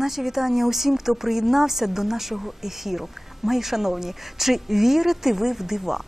Наші вітання усім, хто приєднався до нашого ефіру. Мої шановні, чи вірите ви в дива?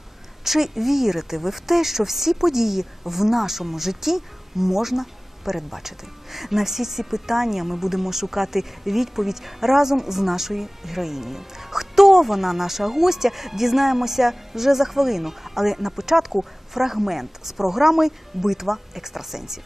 Чи вірите ви в те, що всі події в нашому житті можна передбачити? На всі ці питання ми будемо шукати відповідь разом з нашою героїнею. Хто вона, наша гостя, дізнаємося вже за хвилину. Але на початку фрагмент з програми Битва екстрасенсів.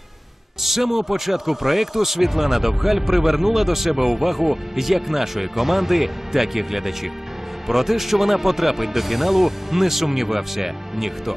З самого початку проекту Світлана Довгаль привернула до себе увагу як нашої команди, так і глядачів. Про те, що вона потрапить до фіналу, не сумнівався ніхто.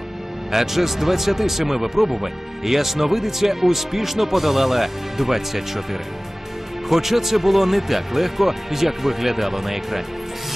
Адже з 27 випробувань ясновидиця успішно подолала 24. Хоча це було не так легко, як виглядало на екрані.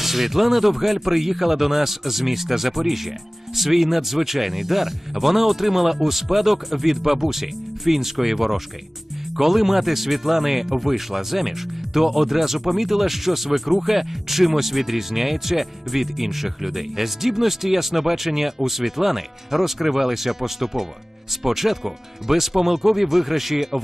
Світлана Довгаль приїхала до нас з міста Запоріжжя. Свій надзвичайний дар вона отримала у спадок від бабусі фінської ворожки. Коли мати Світлани вийшла заміж, то одразу помітила, що свекруха чимось відрізняється від інших людей. Здібності яснобачення у Світлани розкривалися поступово. Спочатку безпомилкові виграші в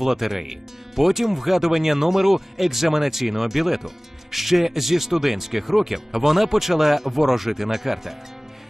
лотереї, потім вгадування номеру екзаменаційного білету. Ще зі студентських років вона почала ворожити на картах.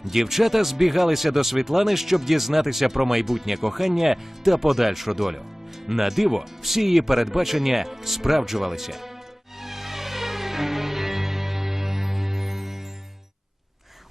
Дівчата збігалися до Світлани, щоб дізнатися про майбутнє кохання та подальшу долю. На диво, всі її передбачення справджувалися.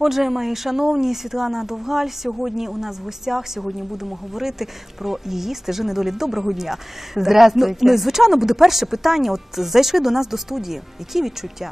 Отже, мої шановні, Світлана Довгаль сьогодні у нас в гостях. Сьогодні будемо говорити про її стежини долі. Доброго дня. Здравствуйте. Ну, ну і звичайно, буде перше питання. От зайшли до нас до студії. Які відчуття?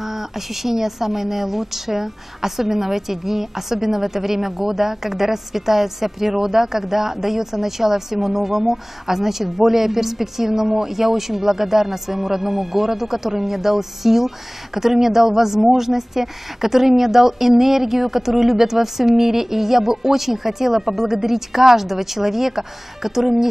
А, Ощущения самые наилучшие, особенно в эти дни, особенно в это время года, когда расцветает вся природа, когда дается начало всему новому, а значит более перспективному. Я очень благодарна своему родному городу, который мне дал сил, который мне дал возможности, который мне дал энергию, которую любят во всем мире. И я бы очень хотела поблагодарить каждого человека, который мне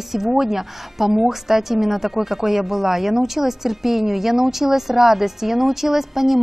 сегодня помог стать именно такой, какой я была. Я научилась терпению, я научилась радости, я научилась пониманию,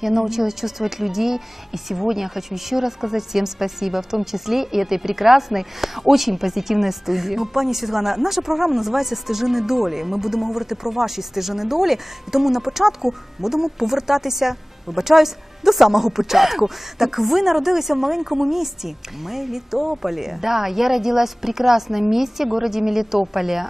я научилась чувствовать людей. И сегодня я хочу еще раз сказать всем спасибо, в том числе и этой прекрасной, очень позитивной студии. Ну, пані Світлана, наша програма називається Стежини долі. Ми будемо говорити про ваші стежини долі, і тому на початку будемо повертатися, вибачаюсь, до самого початку. Так ви народилися в маленькому місті Мелітополі. Да, я родилась в прекрасном месте, городе Мелитополе.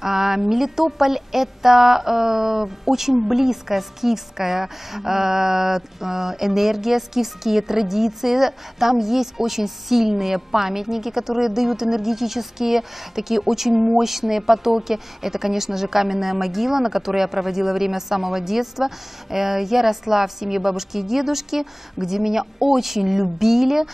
А Мелитополь это э, очень близкая скифская э, э, энергия, скифские традиции. Там есть очень сильные памятники, которые дают энергетические, такие очень мощные потоки. Это, конечно же, каменная могила, на которой я проводила время с самого детства. Э, я росла в семье бабушки и дедушки, где меня очень любили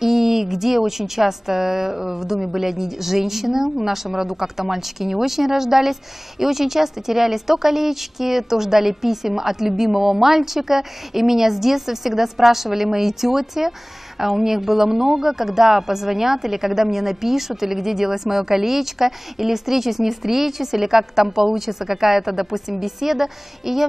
и где очень часто э, в доме были одни женщины. В нашем роду как-то мальчики не очень рождались. И очень часто терялись то колечки, то ждали писем от любимого мальчика. И меня с детства всегда спрашивали мои тети. а У меня их было много, когда позвонят, или когда мне напишут, или где делось мое колечко, или встречусь, не встречусь, или как там получится какая-то, допустим, беседа. И я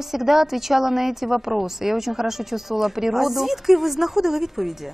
всегда отвечала на эти вопросы. Я очень хорошо чувствовала А природу. звідки ви знаходили відповіді?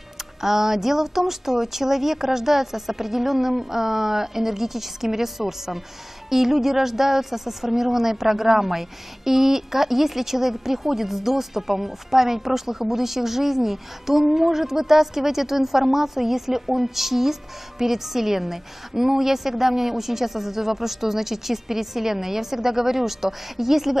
А, Дело в том, что человек рождается с определенным а, энергетическим ресурсом. И люди рождаются со сформированной программой. И если человек приходит с доступом в память прошлых и будущих жизней, то он может вытаскивать эту информацию, если он чист перед Вселенной. Ну, я всегда, мне очень часто задают вопрос, что значит чист перед Вселенной. Я всегда говорю, что если вы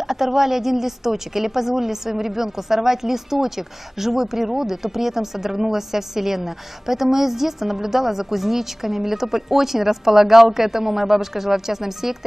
оторвали один листочек или позволили своему ребенку сорвать листочек живой природы, то при этом содрогнулась вся Вселенная. Поэтому я с детства наблюдала за кузнечиками. Мелитополь очень располагал к этому. Моя бабушка жила в частном секторе,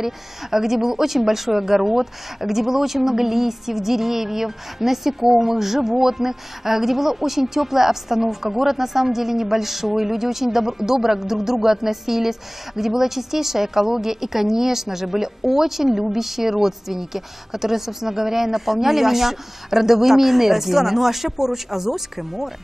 а, где был очень большой огород, где было очень много листьев, деревьев, насекомых, животных, а, где была очень теплая обстановка. Город на самом деле небольшой, люди очень добро, добро друг к другу относились, где была чистейшая экология и, конечно же, были очень любящие родственники, которые, собственно говоря, и наполняли Ну, меня ще- родовыми Так, е, энергиями. Світлана, ну а ще поруч Азовське море.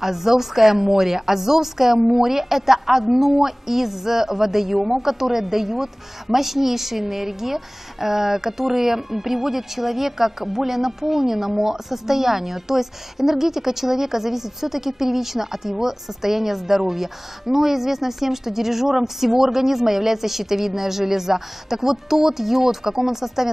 Азовское море. Азовское море – это одно из водоемов, которое дает мощнейшие энергии, э, которые приводят человека к более наполненному состоянию. То есть энергетика человека зависит все-таки первично от его состояния здоровья. Но известно всем, что дирижером всего организма является щитовидная железа. Так вот, тот йод, в каком он составе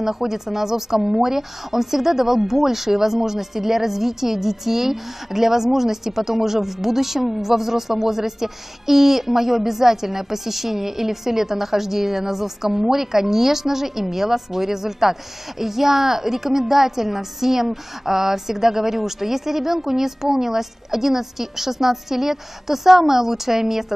находится на Азовском море, он всегда давал большие возможности для развития детей, для возможностей потом уже в будущем, во взрослом возрасте. И мое обязательное посещение или все лето нахождение на Азовском море, конечно же, имело свой результат. Я рекомендательно всем э, всегда говорю, что если ребенку не исполнилось 11-16 лет, то самое лучшее место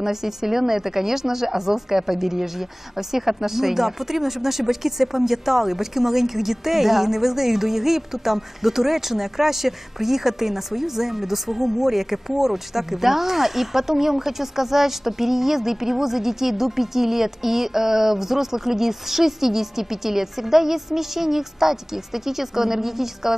на всей вселенной это, конечно же, Азовское побережье во всех Ну отношениях. да, потрібно, щоб наші батьки це пам'ятали, батьки маленьких дітей Да. і не везли їх до Єгипту, там до Туреччини, а краще приїхати на свою землю, до свого моря, яке поруч, так і воно- Да, и потом я вам хочу сказать, что переезды и перевозы детей до 5 лет и э, взрослых людей с 65 лет всегда есть смещение их статики, их статического энергетического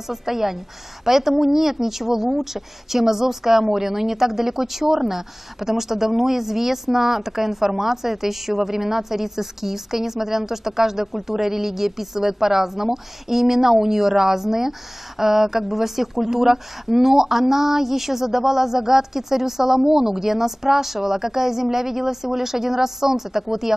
состояния. Поэтому нет ничего лучше, чем Азовское море, но и не так далеко черное, потому что давно известна такая информация, это еще во времена царицы Скифской, несмотря на то, что каждая культура и религия описывает по-разному, и имена у нее разные, э, как бы во всех культурах, но она еще задавала загадки царю Соломону, где она спрашивала, какая земля видела всего лишь один раз солнце. Так вот, я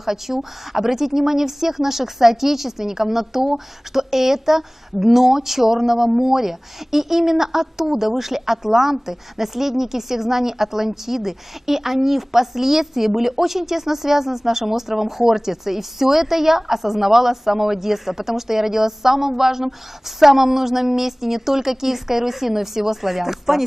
хочу обратить внимание всех наших соотечественников на то, что это дно Черного моря. И именно оттуда вышли атланты, наследники всех знаний Атлантиды, и они впоследствии были очень тесно связаны с нашим островом Хортица. И все это я осознавала с самого детства, потому что я родилась в самом важном, в самом нужном месте не только Киевской Руси, но и всего славянства. Так, пані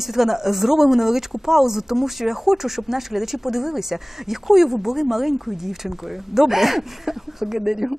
Світлана, зробимо невеличку паузу, тому що я хочу, щоб наші глядачі подивилися, якою ви були маленькою дівчинкою. Добре? Благодарю.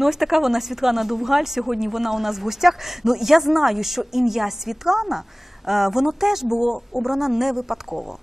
Ну, ось така вона Світлана Довгаль. Сьогодні вона у нас в гостях. Ну, я знаю, що ім'я Світлана, е, воно теж було обрано не випадково.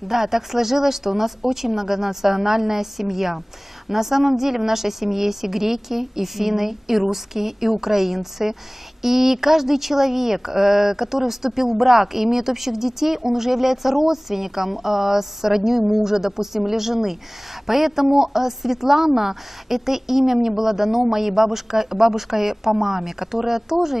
Да, так сложилось, что у нас очень многонациональная семья. На самом деле в нашей семье есть и греки, и финны, и русские, и украинцы. И каждый человек, э, который вступил в брак и имеет общих детей, он уже является родственником э, с родней мужа, допустим, или жены. Поэтому э, Светлана, это имя мне было дано моей бабушкой, бабушкой по маме, которая тоже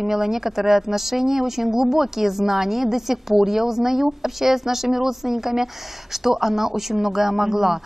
имела некоторые отношения, очень глубокие знания. До сих пор я узнаю, общаясь с нашими родственниками, что она очень многое могла.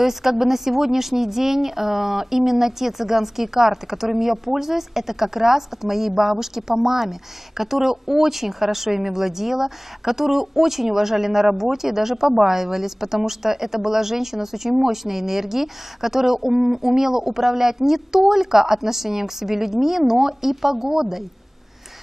То есть как бы на сегодняшний день э, именно те цыганские карты, которыми я пользуюсь, это как раз от моей бабушки по маме, которая очень хорошо ими владела, которую очень уважали на работе и даже побаивались, потому что это была женщина с очень мощной энергией, которая ум- умела управлять не только отношением к себе людьми, но и погодой.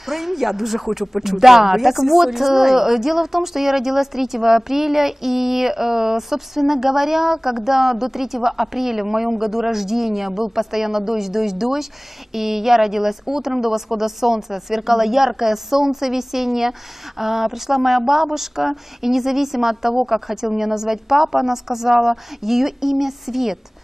Про ім'я дуже хочу почути. Да, бо я так цю вот, історію знаю. э, дело в том, что я родилась 3 апреля, и, э, собственно говоря, когда до 3 апреля в моем году рождения был постоянно дождь, дождь, дождь, и я родилась утром до восхода солнца, сверкало яркое солнце весеннее, а, пришла моя бабушка, и независимо от того, как хотел меня назвать папа, она сказала, ее имя Свет –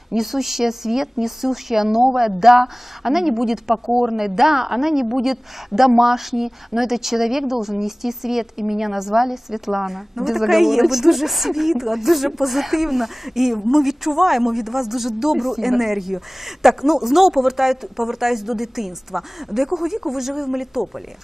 несущая свет, несущая новое, да, она не будет покорной, да, она не будет домашней, но этот человек должен нести свет, и меня назвали Светлана. Ну, ви така є, ви Безоговорочно. дуже світла, дуже позитивна, і ми відчуваємо від вас дуже добру Спасибо. енергію. Так, ну знову повертаю, повертаюсь до дитинства. До якого віку ви жили в Мелітополі?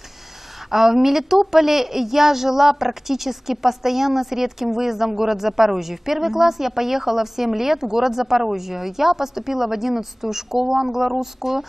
А В Мелитополе я жила практически постоянно с редким выездом в город Запорожье. В первый класс я поехала в 7 лет в город Запорожье. Я поступила в 11 школу англо-русскую.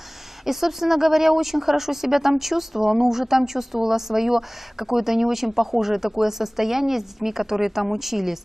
И, собственно говоря, очень хорошо себя там чувствовала, но уже там чувствовала свое какое-то не очень похожее такое состояние с детьми, которые там учились.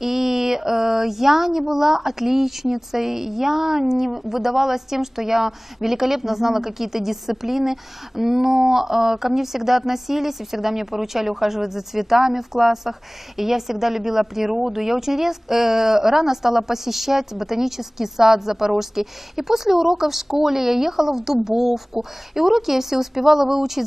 И э, я не была отличницей, я не выдавалась тем, что я великолепно знала какие-то дисциплины, но э, ко мне всегда относились носились, и всегда мне поручали ухаживать за цветами в классах. И я всегда любила природу. Я очень рез- э, рано стала посещать ботанический сад запорожский. И после уроков в школе я ехала в Дубовку. И уроки я все успевала выучить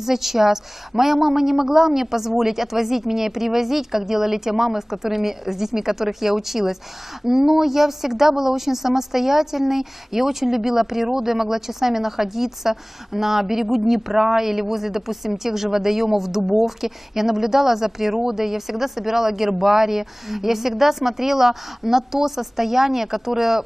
за час. Моя мама не могла мне позволить отвозить меня и привозить, как делали те мамы, с, которыми, с детьми которых я училась. Но я всегда была очень самостоятельной. Я очень любила природу. Я могла часами находиться на берегу Днепра или возле, допустим, тех же водоемов в Дубовке. Я наблюдала за природой. Я всегда собирала гербарии. Я всегда смотрела на то состояние, которое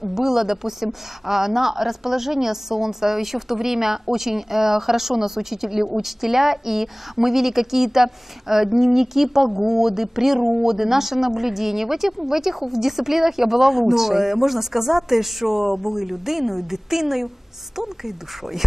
было, допустим, а, на расположение солнца. Еще в то время очень э, хорошо нас учили учителя, и мы вели какие-то э, дневники погоды, природы, наши наблюдения. В этих, в этих дисциплинах я была Ну, лучшей. е, можна сказати, що були людиною, дитиною з тонкою душою,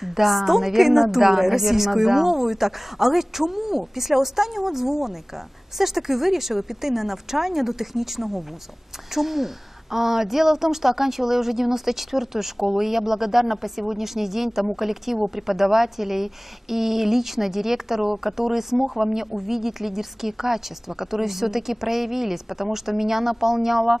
да, з тонкою наверно, да, натурою, наверно, російською да. мовою. Так. Але чому після останнього дзвоника все ж таки вирішили піти на навчання до технічного вузу? Чому? А, Дело в том, что оканчивала я уже 94-ю школу, и я благодарна по сегодняшний день тому коллективу преподавателей и лично директору, который смог во мне увидеть лидерские качества, которые все-таки проявились, потому что меня наполняла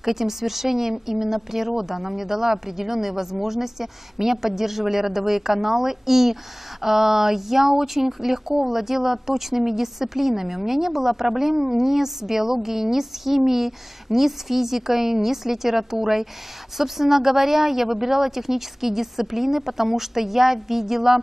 к этим свершениям именно природа. Она мне дала определенные возможности, меня поддерживали родовые каналы, и а, я очень легко владела точными дисциплинами. У меня не было проблем ни с биологией, ни с химией, ни с физикой, ни с литературой. Собственно говоря, я выбирала технические дисциплины, потому что я видела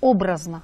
образно.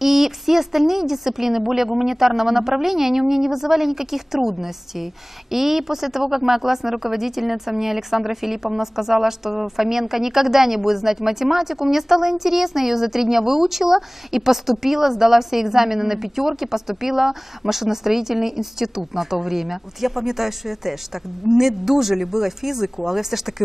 И все остальные дисциплины более гуманитарного направления, они у меня не вызывали никаких трудностей. И после того, как моя классная руководительница мне, Александра Филипповна, сказала, что Фоменко никогда не будет знать математику, мне стало интересно, я ее за три дня выучила и поступила, сдала все экзамены на пятерки, поступила в машиностроительный институт на то время. От я пам'ятаю, що я теж так не дуже любила фізику, але все ж таки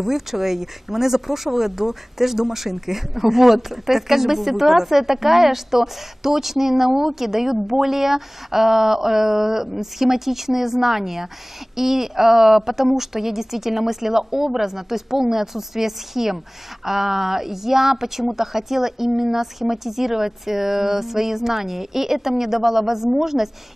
вивчила її, і мене запрошували до теж до машинки. Вот, то есть Такой как же бы был ситуация такая, что точные науки дают более э, э, схематичные знания. И э, потому что я действительно мыслила образно, то есть полное отсутствие схем, а, я почему-то хотела именно схематизировать э, свои знания. И это мне давало возможность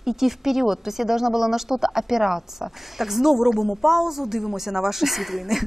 идти вперед. То есть я должна была на что-то опираться. Так, знову робимо паузу, дивимося на ваші світлини.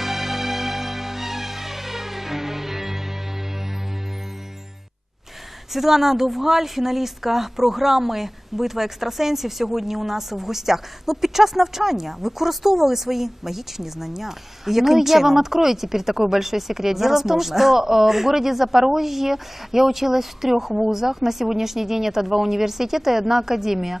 Світлана Довгаль, фіналістка програми Битва екстрасенсів, сьогодні у нас в гостях. Ну, під час навчання використовували свої магічні знання. І яким ну, я чином? вам открою теперь такой большой секрет. Дело Зараз в том, можно. что э, в городе Запорожье я училась в трех вузах. На сегодняшний день это два университета и одна академия.